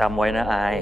จำไว้นะอาย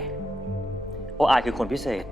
ว่าอายคือคนพิเศษ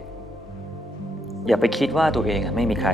อย่าไปคิดว่าตัวเองอะไม่มีใคร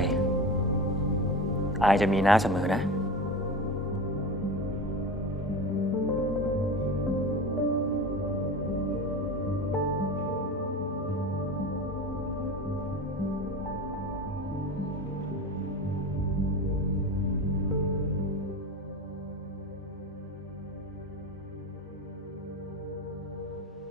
อายจะมีน้าเสมอนะ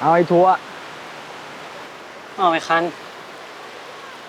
เอาไอ้ทัวร์เอาไปคัน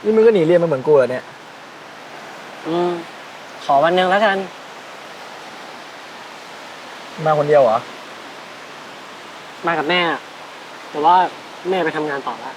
นี่มึงก็หนีเรียนมาเหมือนกูเหรอเนี่ย อืม ขอวันหนึ่งแล้วกัน มาคนเดียวเหรอ มากับแม่ แต่ว่าแม่ไปทำงานต่อแล้ว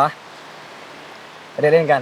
มาไปเดินเล่นกัน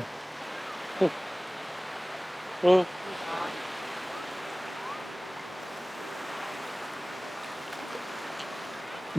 อืม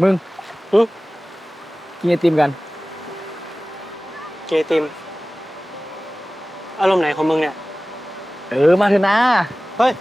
มึงหึ กินไอติมกันเกติม อารมณ์ไหนของมึงเนี่ย เออ มาเถอะนะ เฮ้ย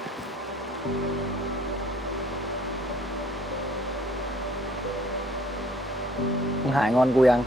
มึงหายงอนกูยัง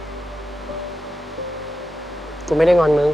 กูไม่ได้งอนมึง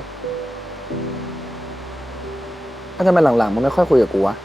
ถ้าทำไมหลังๆมึงไม่ค่อยคุยกับกูวะ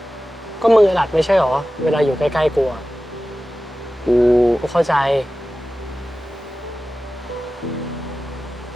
ก็มึงอัดัดไม่ใช่หรอ เวลาอยู่ใกล้ๆกูอะกู กูเข้าใจ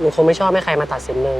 มึงคงไม่ชอบให้ใครมาตัดสินมึง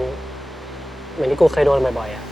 เหมือนที่กูเคยโดนบ่อยๆอะ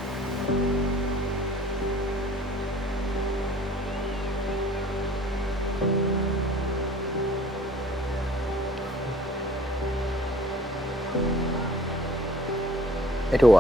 ไอ้ถั่ว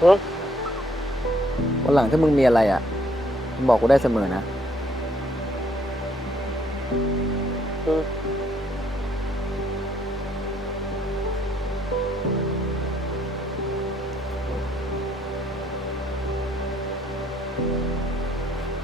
หึวันหลังถ้ามึงมีอะไรอะมึงบอกกูได้เสมอนะอืม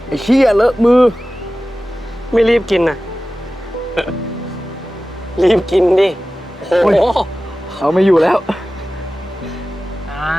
ไอ้เชี่ยเลอะมือ ไม่รีบกินนะรีบกินดิ โอ้โอ้โหยเอาไม่อยู่แล้ว อ่า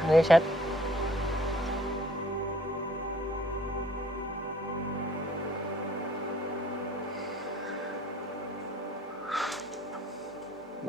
อันนี้เช็ด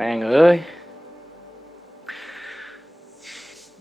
ม่งเอ้ย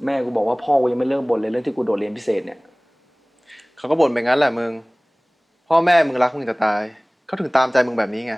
แม่กูบอกว่าพ่อกูยังไม่เลิกบ่นเลยเรื่องที่กูโดดเรียนพิเศษเนี่ย เขาก็บ่นไปงั้นแหละมึง พ่อแม่มึงรักมึงจะตาย เขาถึงตามใจมึงแบบนี้ไง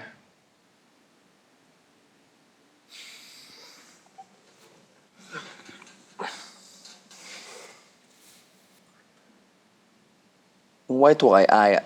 มึงไว้ถั่วไอไออะ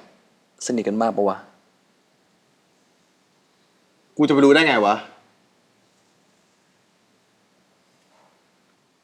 สนิทกันมากปะวะ กูจะไปรู้ได้ไงวะ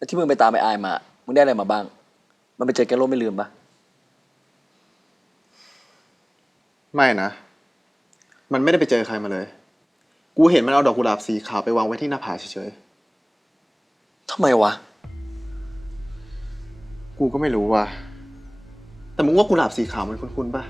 แล้วที่มึงไปตามไอไอมา มึงได้อะไรมาบ้าง มันไปเจอแกโลไม่ลืมปะไม่นะ มันไม่ได้ไปเจอใครมาเลย กูเห็นมันเอาดอกกุหลาบสีขาวไปวางไว้ที่หน้าผาเฉยทำไมวะ ๆ กูก็ไม่รู้ว่ะ แต่มึงว่ากุหลาบสีขาวมันคุ้นๆป่ะ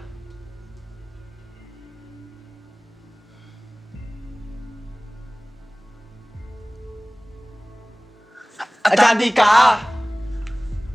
อาจารย์ดีกา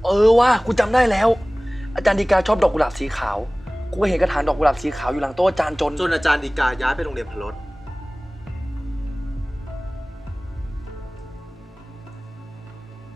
เออว่ากูจำได้แล้ว อาจารย์ดีกาชอบดอกกุหลาบสีขาว กูก็เห็นกระถางดอกกุหลาบสีขาวอยู่หลังโต๊ะอาจารย์จน จนอาจารย์ดีกาย้ายไปโรงเรียนพลด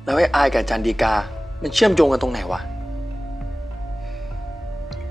แล้วไอ้อายกับอาจารย์ดีกา มันเชื่อมโยงกันตรงไหนวะ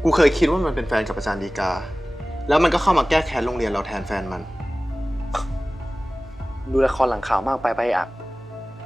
กูเคยคิดว่ามันเป็นแฟนกับอาจารย์ดีกา แล้วมันก็เข้ามาแก้แค้นโรงเรียนเราแทนแฟนมัน ดูละครหลังข่าวมากไปไปอะ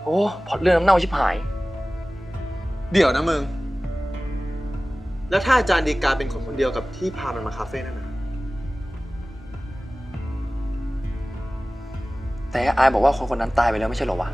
โอ้พล็อดเรื่องน้ำเน่าชิบหาย เดี๋ยวนะมึง แล้วถ้าอาจารย์ดีกาเป็นคนคนเดียวกับที่พามันมาคาเฟ่นั่นนะแต่ไอ้อายบอกว่าคนคนนั้นตายไปแล้วไม่ใช่เหรอวะ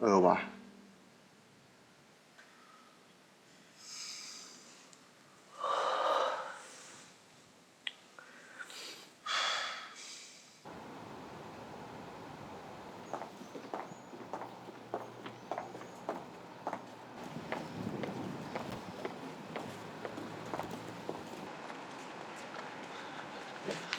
เออวะ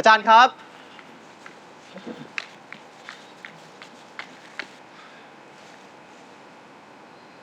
อาจารย์ครับ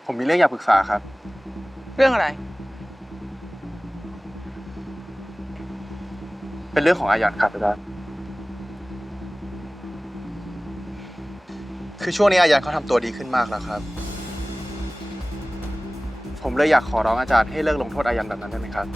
ผมมีเรื่องอยากปรึกษาครับ เรื่องอะไร เป็นเรื่องของอายันครับอาจารย์คือช่วงนี้อายันเขาทำตัวดีขึ้นมากแล้วครับ ผมเลยอยากขอร้องอาจารย์ให้เลิกลงโทษอายันแบบนั้นได้ไหมครับ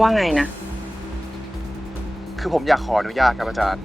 ว่าไงนะ คือผมอยากขออนุญาตครับอาจารย์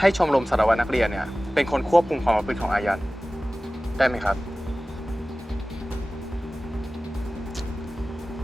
ให้ชมรมสารวัตรนักเรียนเนี่ยเป็นคนควบคุมความประพฤติของอายัน ได้ไหมครับ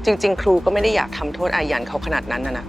จริง ๆ ครูก็ไม่ได้อยากทำโทษอายันเขาขนาดนั้นนะนะ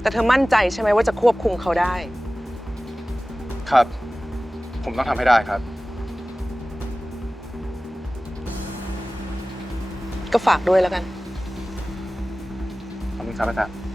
แต่เธอมั่นใจใช่ไหมว่าจะควบคุมเขาได้ ครับ ผมต้องทำให้ได้ครับ ก็ฝากด้วยแล้วกัน ขอบคุณครับอาจารย์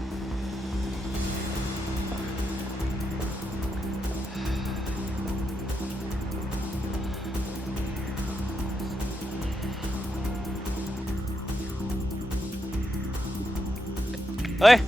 เฮ้ย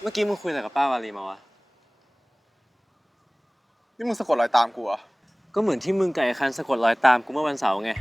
เมื่อกี้มึงคุยอะไรกับป้าวารีมาวะ นี่มึงสะกดรอยตามกูเหรอ ก็เหมือนที่มึงกับไอ้คันสะกดรอยตามกูเมื่อวันเสาร์ไง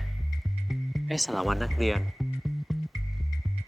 ไอ้สารวัตรนักเรียน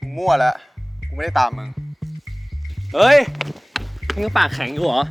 มึงมั่วแล้ว กูไม่ได้ตามมึง เฮ้ย มึงยังปากแข็งอยู่เหรอ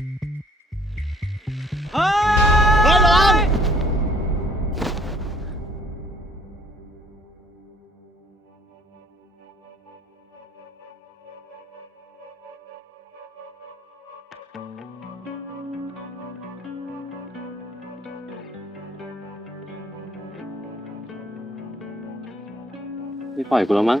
ปล่อยกูแล้วมั้ง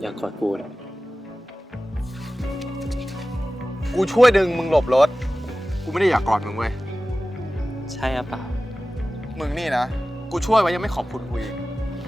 อยากกอดกูนะกูช่วยดึงมึงหลบรถ กูไม่ได้อยากกอดมึงเว้ย ใช่อะเปล่า มึงนี่นะ กูช่วยไว้ยังไม่ขอบคุณกูอีก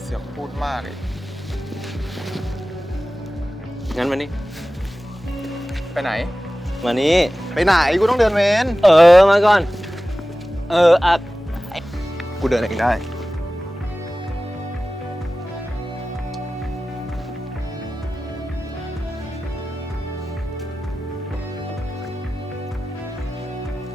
เสียงพูดมากเลยงั้นมานี่ ไปไหน มานี่ ไปไหนกูต้องเดินเว้นเออ มาก่อน เอออะ กูเดินเองได้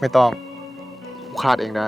ไม่ต้องกูคาดเองได้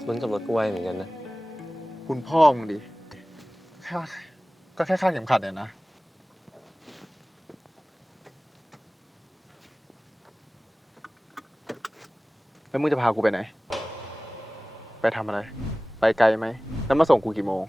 คุณกับรถกูไวเหมือนกันนะ คุณพ่อมึงดิแค่ก็แค่คาดเข็มขัดเนี่ยนะ แล้วมึงจะพากูไปไหน ไปทำอะไร ไปไกลไหม แล้วมาส่งกูกี่โมง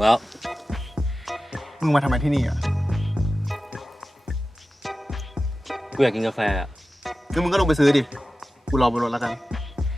แล้ว มึงมาทำไมที่นี่อะกูอยากกินกาแฟอะงั้นมึงก็ลงไปซื้อดิ กูรอบนรถแล้วกัน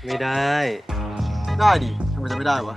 ไม่ได้ ได้ดิทำไมจะไม่ได้วะ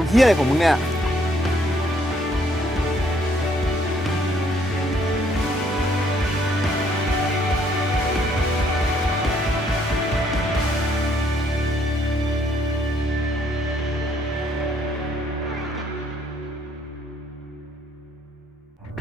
ำเฮี้ยอะไรของมึงเนี่ย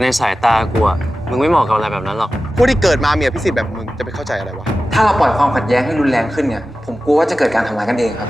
ในสายตากูอะมึงไม่เหมาะกับอะไรแบบนั้นหรอกพวกที่เกิดมาเมียพิสิทธิ์แบบมึงจะไปเข้าใจอะไรวะ ถ้าเราปล่อยความขัดแย้งให้รุนแรงขึ้นเนี่ย ผมกลัวว่าจะเกิดการทำร้ายกันเองครับ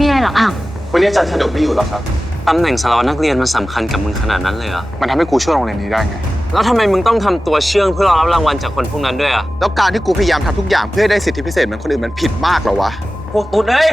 มีอะไรหรออ้าววันนี้อาจารย์ฉดกไม่อยู่หรอครับ ตำแหน่งสารวัตรนักเรียนมันสำคัญกับมึงขนาดนั้นเลยเหรอ มันทำให้กูช่วยโรงเรียนนี้ได้ไง แล้วทำไมมึงต้องทำตัวเชื่องเพื่อรอรับรางวัลจากคนพวกนั้นด้วยอะ แล้วการที่กูพยายามทำทุกอย่างเพื่อให้ได้สิทธิพิเศษเหมือนคนอื่นมันผิดมากเหรอวะ พวกตุ๊ดเอ้ย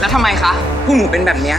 แล้วทำไมคะพวกหนูเป็นแบบเนี้ย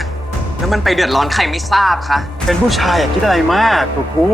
แล้วมันไปเดือดร้อนใครไม่ทราบคะ เป็นผู้ชายอย่าคิดอะไรมากถูกครู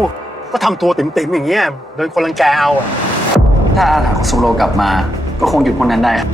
ก็ทำตัวติ๋มๆอย่างเงี้ยโดนคนรังแกเอาอะถ้าอาถรรพ์ของสุโรกลับมา ก็คงหยุดพวกนั้นได้ครับ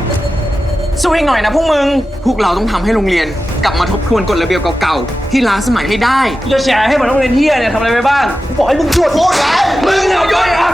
สู้อีกหน่อยนะพวกมึง พวกเราต้องทำให้โรงเรียน กลับมาทบทวนกฎระเบียบเก่าๆ ที่ล้าสมัยให้ได้ จะแฉให้เหมือนโรงเรียนเฮียเนี่ยทำอะไรไปบ้างบอกให้มึงช่วยโทษไงมึงเนี่ยย่อยอะ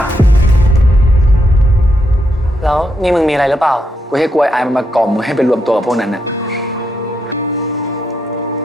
แล้วนี่มึงมีอะไรหรือเปล่า กูให้กล้วยอายมันมากล่อมมึงให้ไปรวมตัวกับพวกนั้นน่ะ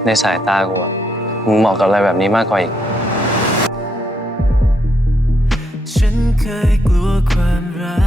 ในสายตากูอะมึงเหมาะกับอะไรแบบนี้มากกว่าอีก ฉันเคยกลัวความรั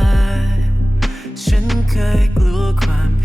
ก ฉันเคยกลัวความผิด